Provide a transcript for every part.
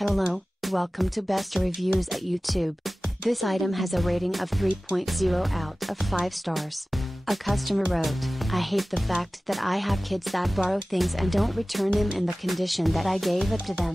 Hello, welcome to Best Reviews at YouTube. This item has a rating of 3.0 out of 5 stars. A customer wrote, I hate the fact that I have kids that borrow things and don't return them in the condition that I gave it to them.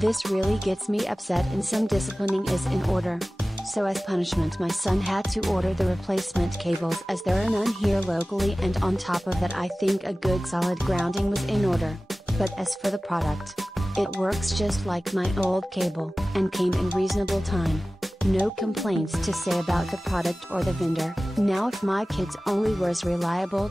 This really gets me upset and some disciplining is in order. So as punishment my son had to order the replacement cables as there are none here locally and on top of that I think a good solid grounding was in order. But as for the product, it works just like my old cable, and came in reasonable time. No complaints to say about the product or the vendor, now if my kids only were as reliable.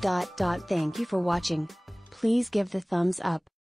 Thank you for watching. Please give the thumbs up.